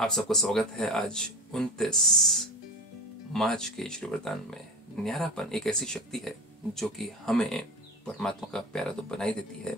आप सबको स्वागत है आज 29 मार्च के श्री वरदान में। न्यारापन एक ऐसी शक्ति है जो कि हमें परमात्मा का प्यारा तो बनाई देती है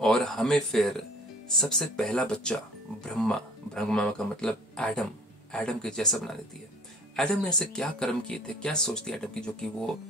और हमें फिर सबसे पहला बच्चा, ब्रह्मा ब्रह्मा का मतलब एडम एडम के जैसा बना देती है। एडम ने ऐसे क्या कर्म किए थे, क्या सोचती एडम की जो कि वो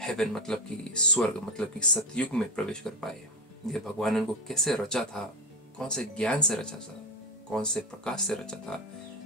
हेवन मतलब कि स्वर्ग मतलब कि सतयुग में प्रवेश कर पाए? ये भगवान उनको कैसे रचा था, कौन से ज्ञान से रचा था? कौन से प्रकाश से रचा था,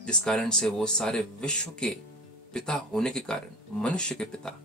जिस कारण से वो सारे विश्व के पिता होने के कारण, मनुष्य के पिता,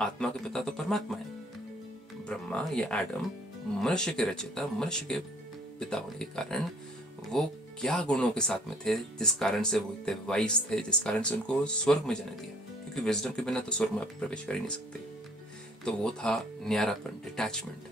आत्मा के पिता तो परमात्मा है। ब्रह्मा या एडम, मनुष्य के रचयिता, मनुष्य के पिता होने के कारण वो क्या गुणों के साथ में थे, जिस कारण से वो इतने वाइस थे, जिस कारण से उनको स्वर्ग में जाने दिया क्योंकि विजडम के बिना तो स्वर्ग में आप प्रवेश कर ही नहीं सकते। तो वो था न्यारापन डिटैचमेंट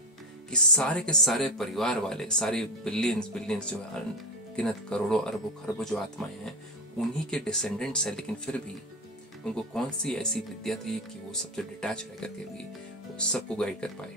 कि सारे के सारे परिवार वाले, सारे बिलियंस बिलियंस जो है गिनत करोड़ों अरबों खरबों जो आत्माएँ हैं, उन्हीं के डिसेंडेंट्स है, लेकिन फिर भी उनको कौन सी ऐसी विद्या थी कि वो सबसे डिटैच रह करके भी वो सबको गाइड कर पाए?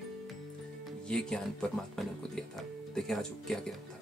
ये ज्ञान परमात्मा ने उनको दिया था। देखिए आज वो क्या ज्ञान था।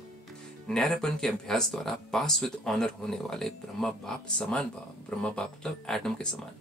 न्यायपन के अभ्यास द्वारा पास विद ऑनर होने वाले ब्रह्मा बाप समान भाव ब्रह्मा बाप मतलब एडम के समान।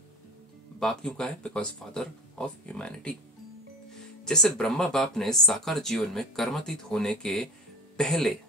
बाप क्यों का है? बिकॉज़ फादर ऑफ़ ह्यूमैनिटी जैसे ब्रह्मा बाप ने साकार जीवन में कर्मातीत होने के पहले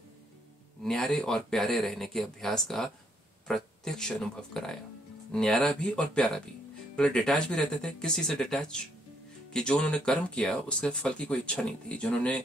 न्यारे और प्यारे रहने के अभ्यास का प्रत्यक्ष अनुभव कराया। न्यारा भी और प्यारा भी। बोले डिटैच भी रहते थे। किस से डिटैच कि जो उन्होंने कर्म किया, उसके फल की कोई इच्छा नहीं थी। जो उन्होंने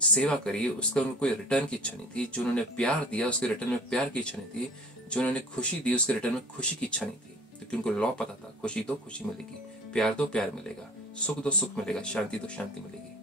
सेवा करी, उसका उनको कोई रिटर्न की इच्छा नहीं थी। जो उन्होंने प्यार दिया, उसके रिटर्न में प्यार की इच्छा नहीं थी। जो उन्होंने खुशी दी, उसके रिटर्न में खुशी की इच्छा नहीं थी। क्योंकि उनको लॉ पता था, खुशी दो, खुशी मिलेगी। प्यार दो, प्यार मिलेगा। सुख दो, सुख मिलेगा। शांति दो, शांति मिलेगी।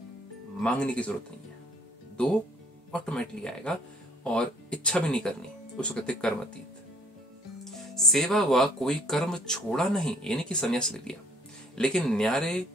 मांगने की ज़रूरत नहीं है। दो ऑटोमेटिकली आएगा। और इच्छा भी नहीं करनी, उसको कहते कर्म अतीत सेवा व कोई कर्म छोड़ा नहीं, ये नहीं कि संन्यास ले लिया, लेकिन न्यारे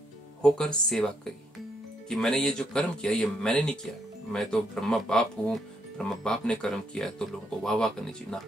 होकर सेवा करी कि मैंने ये जो कर्म किया, ये मैंने नहीं किया। मैं तो ब्रह्मा बाप हूँ, ब्रह्मा बाप ने कर्म किया है तो लोगों को वाह वाह करनी चाहिए। ना,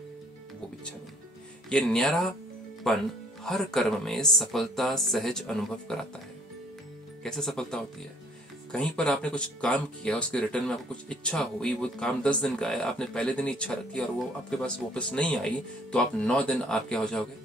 वो भी इच्छा नहीं। ये न्यारापन हर कर्म में सफलता, सहज अनुभव कराता है। कैसे सफलता होती है? कहीं पर आपने कुछ काम किया, उसके रिटर्न में आपको कुछ इच्छा हुई, वो काम दस दिन का है, आपने पहले दिन इच्छा रखी और वो आपके पास वापस नहीं आई तो आप नौ दिन आप क्या हो जाओगे?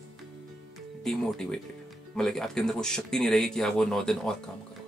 डिमोटिवेटेड मतलब कि आपके अंदर वो शक्ति नहीं रहेगी कि आप वो नौ दिन और काम करो।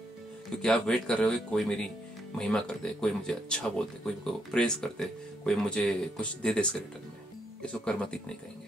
क्योंकि आप वेट कर रहे हो कोई मेरी महिमा कर दे, कोई मुझे अच्छा बोल दे, कोई प्रेस कर दे, कोई मुझे कुछ दे दे इसके रिटर्न में। इसको कर्मातीत नहीं कहेंगे।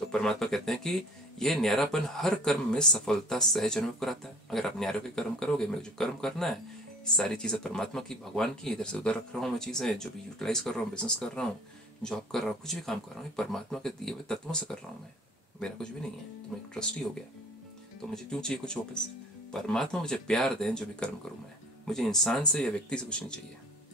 तो परमात्मा कहते हैं कि यह न्यारापन हर कर्म में सफलता, सहज अनुभव कराता है। अगर आप न्यारों के कर्म करोगे, मेरे जो कर्म करना है, सारी चीज़ें परमात्मा की, भगवान की, इधर से उधर रख रहा हूँ मैं चीज़ें, जो भी यूटिलाइज कर रहा हूँ बिज़नेस कर रहा हूँ जॉब कर रहा हूँ, कुछ भी काम कर रहा हूँ परमात्मा के दिए हुए तत्वों से कर रहा हूँ मैं। मेरा कुछ भी नहीं है तो मैं ट्रस्टी हो गया। तो मुझे क्यों चाहिए कुछ वापस? परमात्मा मुझे प्यार दें, जो भी कर्म करूँ मैं। मुझे इंसान से या व्यक्ति से कुछ नहीं चाहिए।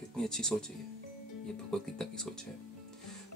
कितनी अच्छी सोच है ये भगवत गीता की सोच है।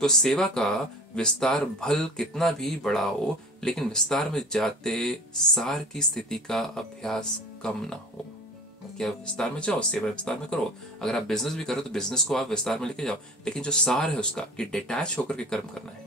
तो सेवा का विस्तार भल कितना भी बड़ा हो, लेकिन विस्तार में जाते सार की स्थिति का अभ्यास कम ना हो। क्या विस्तार में जाओ, सेवा विस्तार में करो। अगर आप बिज़नेस भी करो तो बिज़नेस को आप विस्तार में लेके जाओ। लेकिन जो सार है उसका कि डिटैच होकर के कर्म करना है।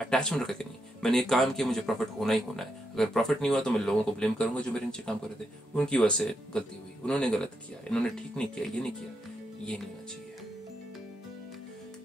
अटैचमेंट रख नहीं? मैंने ये काम किया, मुझे प्रॉफिट होना ही होना है। अगर प्रॉफिट नहीं हुआ तो मैं लोगों को ब्लेम करूँगा जो मेरे नीचे काम कर रहे थे। उनकी वजह से गलती हुई, उन्होंने गलत किया, इन्होंने ठीक नहीं किया, ये नहीं किया, ये नहीं होना चाहिए।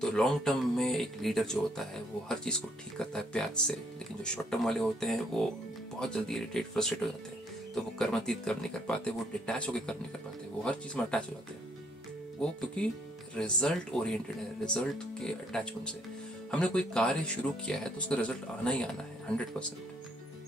तो लॉन्ग टर्म में एक लीडर जो होता है, वो हर चीज़ को ठीक करता है प्यार से, लेकिन जो शॉर्ट टर्म वाले होते हैं, वो बहुत जल्दी इरिटेट फ्रस्ट्रेट हो जाते हैं। तो वो कर्मातीत कर्म नहीं कर पाते, वो डिटैच होकर कर्म नहीं कर पाते, वो हर चीज़ में अटैच हो जाते हैं। वो क्योंकि रिज़ल्ट ओरिएंटेड है रिज़ल्ट के अटैचमेंट से। हमने कोई कार्य शुरू किया है तो उसका रिज़ल्ट आना ही आना है हंड्रेड परसेंट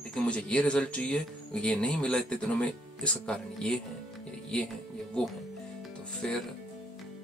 लेकिन मुझे ये रिज़ल्ट चाहिए, ये नहीं मिला इतने दिनों में, इसका कारण ये है, या है, या वो है। तो फिर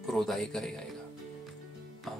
क्रोध आएगा ही आएगा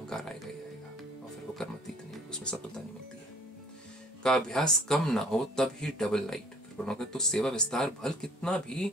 अहंकार आएगा ही आएगा, और फिर वो कर्मतीत नहीं उसमें सफलता नहीं मिलती है। का अभ्यास कम ना हो, तब ही डबल लाइट फिर तो सेवा विस्तार भल कितना भी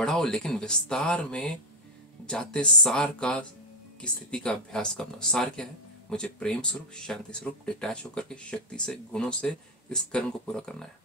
हो लेकिन विस्तार में जाते सार का, की स्थिति का अभ्यास कम ना सार क्या है? मुझे प्रेम स्वरूप, शांति स्वरूप डिटैच होकर के, शक्ति से, गुणों से इस कर्म को पूरा करना है।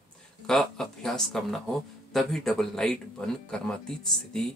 का अभ्यास कम ना हो, तभी डबल लाइट बन कर्मातीत स्थिति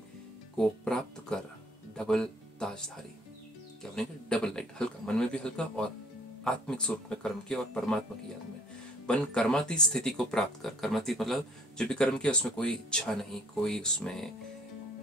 को प्राप्त कर डबल ताजधारी। क्या बनेगा डबल लाइट हल्का, मन में भी हल्का और आत्मिक स्वरूप में कर्म किया और परमात्मा की याद में। बन कर्मातीत स्थिति को प्राप्त कर। कर्मातीत मतलब जो भी कर्म किया, उसमें कोई इच्छा नहीं, कोई उसमें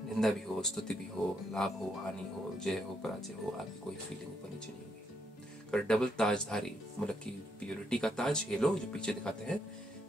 निंदा भी हो, स्तुति भी हो, लाभ हो, हानि हो, जय हो, पराजय हो, आदि कोई फीलिंग ऊपर नीचे नहीं होगी। कर डबल ताजधारी मतलब की प्योरिटी का ताज हेलो जो पीछे दिखाते हैं,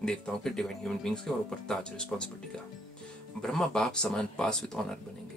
देवताओं के डिवाइन ह्यूमन बींग्स के और ऊपर ताज रिस्पॉन्सिबिलिटी का। ब्रह्मा बाप समान पास विद ऑनर बनेंगे।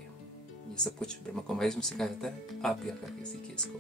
ये सब कुछ ब्रह्म कुमारी में सिखाया जाता है। आप भी आकर के सीखिए इसको